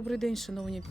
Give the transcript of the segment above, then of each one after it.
Добрий день, шановні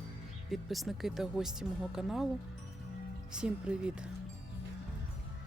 підписники та гості мого каналу. Всім привіт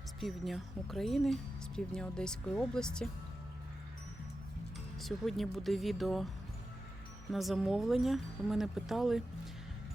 з півдня України, з півдня Одеської області. Сьогодні буде відео на замовлення. У мене питали,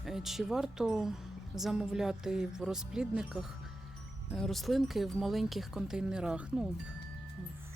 е, чи варто замовляти в розплідниках е, рослинки в маленьких контейнерах. Ну,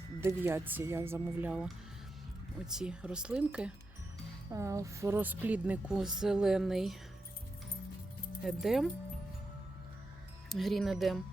в дев'ятці я замовляла оці рослинки. В розпліднику зелений едем, грін едем.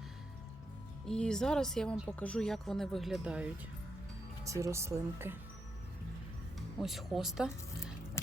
І зараз я вам покажу, як вони виглядають, ці рослинки. Ось хоста.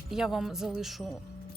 Я вам залишу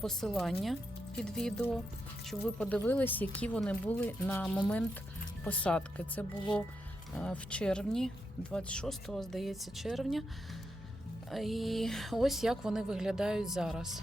посилання під відео, щоб ви подивились, які вони були на момент посадки. Це було е, в червні, 26, здається, червня. І ось як вони виглядають зараз.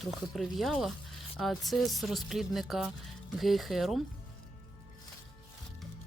Трохи прив'яла. А це з розплідника гейхерум.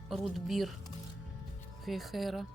Рудбір гейхера.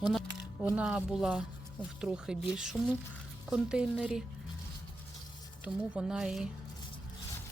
Вона, вона була в трохи більшому контейнері, тому вона і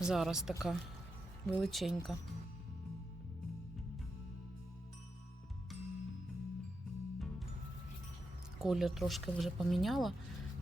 зараз така величенька. Колір трошки вже поміняла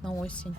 на осінь.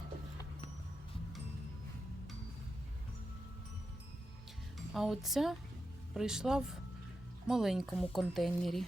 А оця прийшла в маленькому контейнері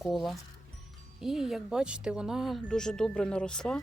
Cola. І, як бачите, вона дуже добре наросла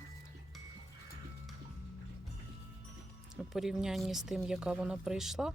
у порівнянні з тим, яка вона прийшла.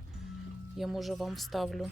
Я може вам вставлю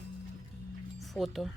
фото,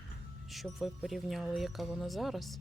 щоб ви порівняли, яка вона зараз.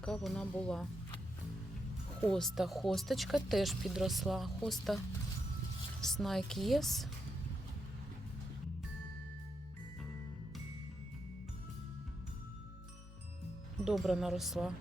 Яка вона була. Хоста. Хосточка теж підросла. Хоста Snake Yes. Добре наросла.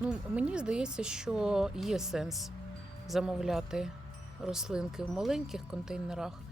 Ну, мені здається, що є сенс замовляти рослинки в маленьких контейнерах.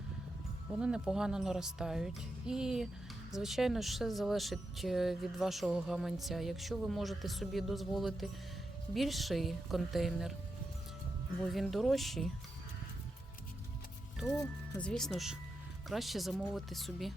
Вони непогано наростають. І Звичайно, все залежить е, від вашого гаманця. Якщо ви можете собі дозволити більший контейнер, бо він дорожчий, то, звісно ж, краще замовити собі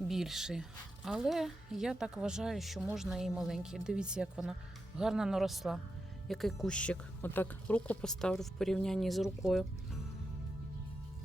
більший. Але я так вважаю, що можна і маленький. Дивіться, як вона гарно наросла. Який кущик. Отак руку поставлю в порівнянні з рукою.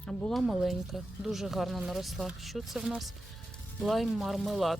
А була маленька, дуже гарно наросла. Що це в нас? Лайм мармелад.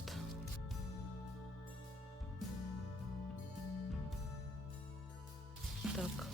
Так,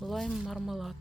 лайм мармелад.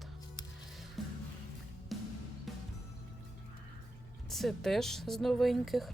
Це теж з новеньких,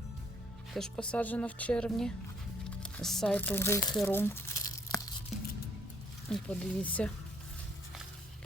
теж посаджена в червні з сайту Гейхерум. І подивіться,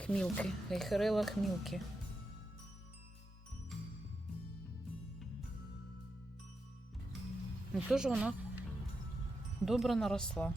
хмілки, гейхерела хмілки. Теж вона добре наросла.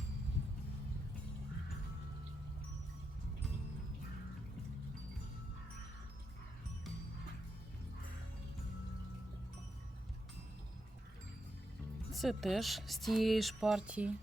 Це теж з тієї ж партії.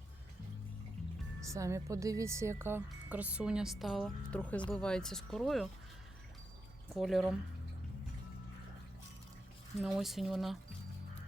Самі подивіться, яка красуня стала. Трохи зливається з корою кольором. На осінь вона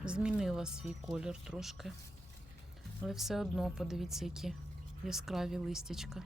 змінила свій колір трошки. Але все одно подивіться, які яскраві листячка.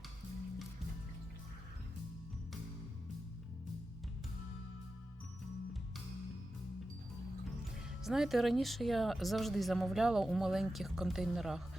Знаєте, раніше я завжди замовляла у маленьких контейнерах.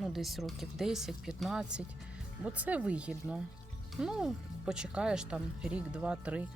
ну, десь років 10-15, бо це вигідно. Ну, почекаєш там рік, два, три,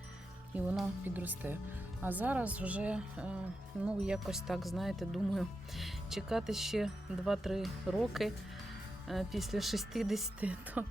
і воно підросте. А зараз вже, е, ну, якось так, знаєте, думаю, чекати ще 2-3 роки е, після 60, то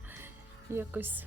якось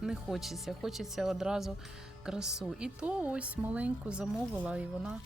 не хочеться. Хочеться одразу красу. І то ось маленьку замовила, і вона,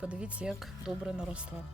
подивіться, як добре наросла.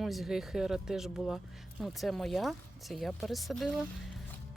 Ось гейхера теж була. Ну, це моя, це я пересадила.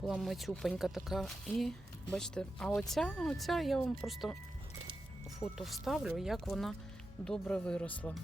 Була мацюпенька така. І бачите, а оця, оця я вам просто фото вставлю, як вона добре виросла.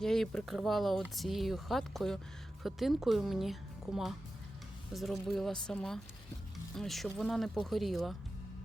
Я її прикривала от цією хаткою, хатинкою мені кума зробила сама, щоб вона не погоріла.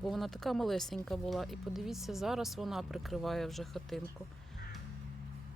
Бо вона така малесенька була. І подивіться, зараз вона прикриває вже хатинку.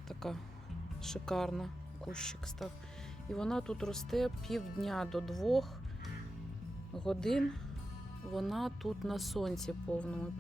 Така шикарна кущик став. І вона тут росте півдня до двох годин. Вона тут на сонці повному.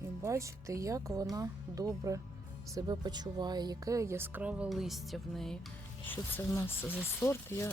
І бачите, як вона добре себе почуває, яке яскраве листя в неї. Що це в нас за сорт? Я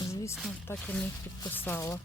звісно, так і не підписала.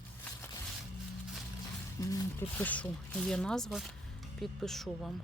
Підпишу. Є назва, підпишу вам.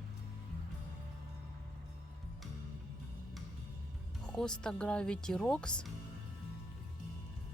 Хоста Gravity Rocks.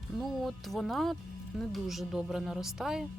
Ну, от вона не дуже добре наростає,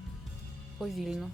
повільно.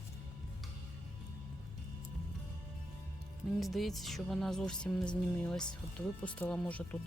Мені здається, що вона зовсім не змінилась. От випустила, може, тут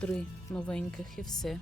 три новеньких і все.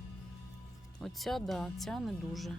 Оця, да, ця не дуже.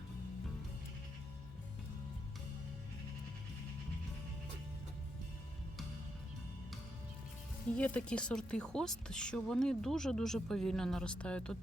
Є такі сорти хост, що вони дуже-дуже повільно наростають. От,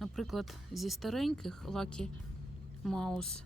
наприклад, зі стареньких Lucky Mouse,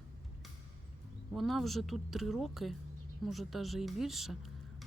вона вже тут три роки, може навіть і більше,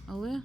але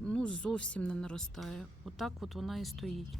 ну, зовсім не наростає. Отак от вона і стоїть.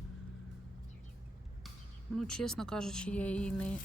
Ну, чесно кажучи, я її не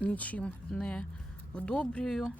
нічим не вдобрюю,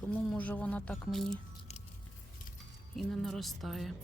тому може вона так мені і не наростає.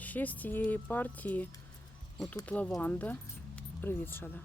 Ще з цієї партії отут лаванда. Привіт, Шада.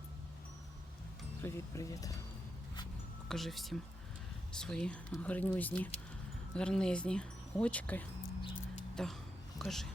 Привіт, привіт. Покажи всім свої гарнюзні, гарнезні очки. Так, покажи.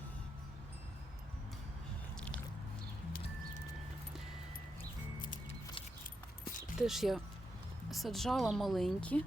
Теж я саджала маленькі.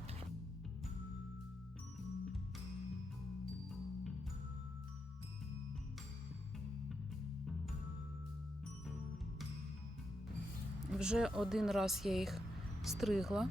Вже один раз я їх стригла,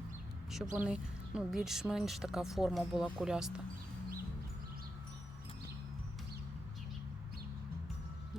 щоб вони ну, більш-менш така форма була куляста.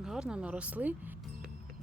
Гарно наросли.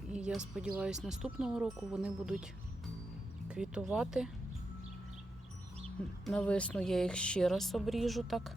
І я сподіваюся, наступного року вони будуть квітувати. На весну я їх ще раз обріжу так.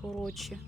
Коротше,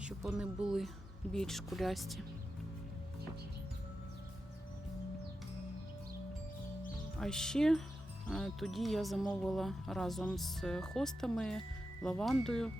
щоб вони були більш кулясті. А ще е, тоді я замовила разом з хостами, лавандою,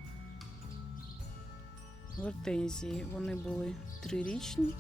гортензії. Вони були трирічні.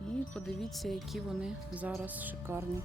І подивіться, які вони зараз шикарні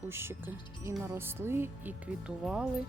кущики. І наросли, і квітували.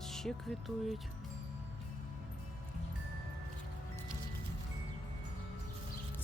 Ще квітують.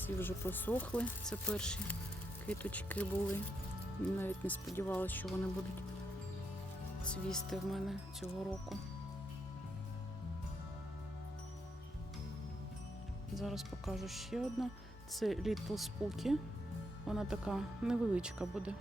Ці вже посохли. Це перші квіточки були. Навіть не сподівалася, що вони будуть цвісти в мене цього року. Зараз покажу ще одна. Це Little Spooky. Вона така невеличка буде.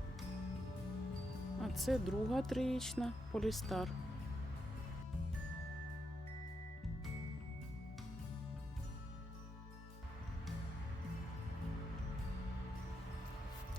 А це друга трирічна Полістар.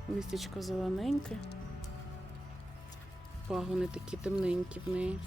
Листячко зелененьке. пагони такі темненькі в неї.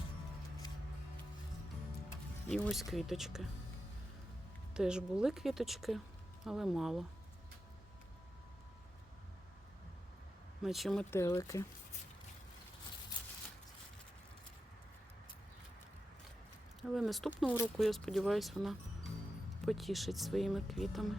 І ось квіточки. Теж були квіточки, але мало. Наче метелики. Але наступного року, я сподіваюся, вона потішить своїми квітами.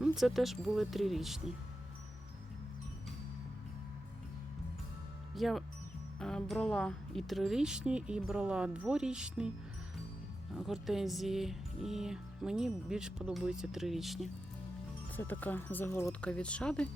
Ну, це теж були трирічні. Я е, брала і трирічні, і брала дворічні гортензії, і мені більш подобаються трирічні. Це така загородка від шади,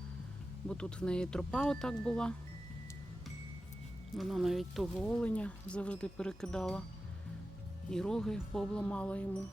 бо тут в неї тропа отак була. Вона навіть того оленя завжди перекидала. І роги пообламала йому.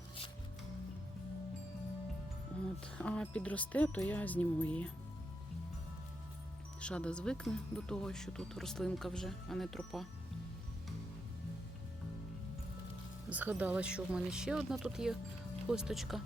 От. А підросте, то я зніму її. Шада звикне до того, що тут рослинка вже, а не тропа. Згадала, що в мене ще одна тут є хосточка.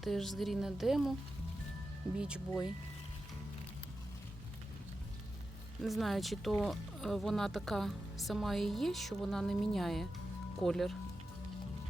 Теж з Demo Beach Boy. Не знаю, чи то е, вона така сама і є, що вона не міняє колір.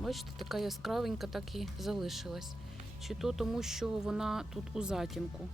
Бачите, така яскравенька так і залишилась. Чи то тому, що вона тут у затінку.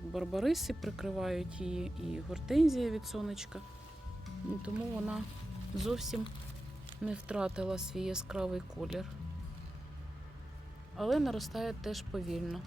Тут барбариси прикривають її і гортензія від сонечка. Тому вона зовсім не втратила свій яскравий колір. Але наростає теж повільно.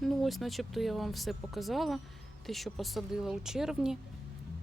Ну, ось, начебто, я вам все показала. Те, що посадила у червні,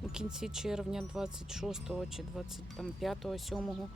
у кінці червня, 26 чи 25, 7.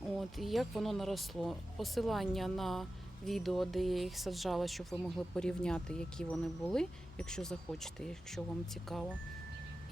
От, і як воно наросло. Посилання на відео, де я їх саджала, щоб ви могли порівняти, які вони були, якщо захочете, якщо вам цікаво.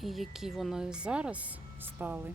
І які вони зараз стали,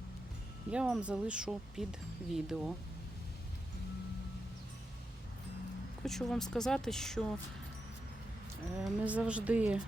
я вам залишу під відео. Хочу вам сказати, що Е, Не завжди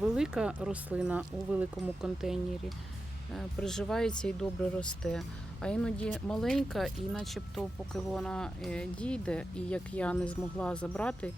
велика рослина у великому контейнері е, приживається і добре росте. А іноді маленька, і начебто, поки вона е, дійде, і як я не змогла забрати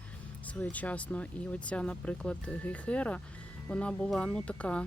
своєчасно, і оця, наприклад, гейхера, вона була ну така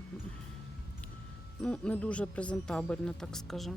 ну, не дуже презентабельна, так скажемо.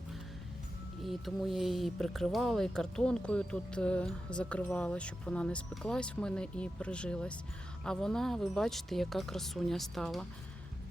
І тому я її прикривала і картонкою тут е, закривала, щоб вона не спеклась в мене і прижилась. А вона, ви бачите, яка красуня стала.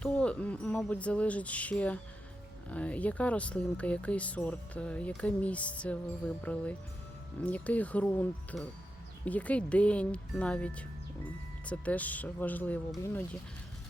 То, мабуть, залежить ще, яка рослинка, який сорт, е, яке місце ви вибрали, який ґрунт, е, який день навіть. Це теж важливо. Іноді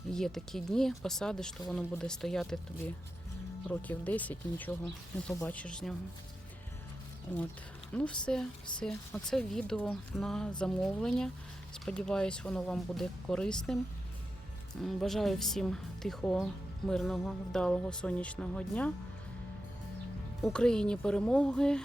є такі дні, посадиш, то воно буде стояти тобі років 10 і нічого не побачиш з нього. От. Ну, все, все. Оце відео на замовлення. Сподіваюсь, воно вам буде корисним. Бажаю всім тихого, мирного, вдалого сонячного дня. Україні перемоги,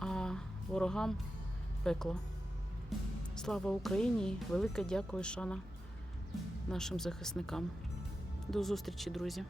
а ворогам пекло. Слава Україні! Велике дякую, шана нашим захисникам. До зустрічі, друзі!